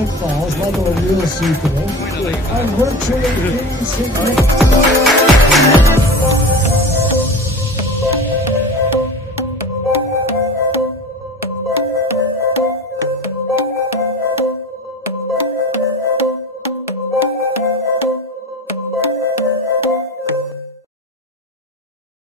it falls like a real sequel. I'm virtually insignificant.